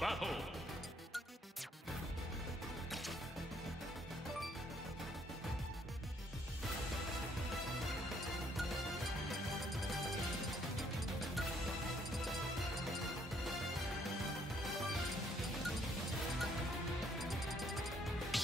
battle!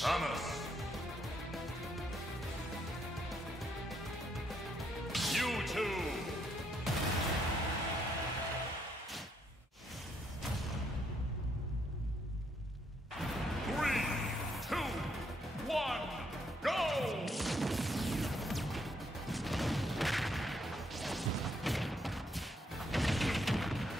Thomas!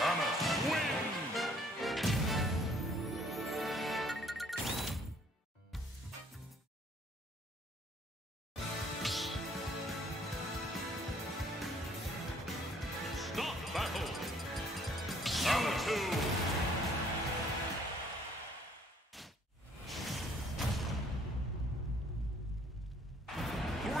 Stop battle! You two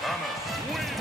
Thomas wins.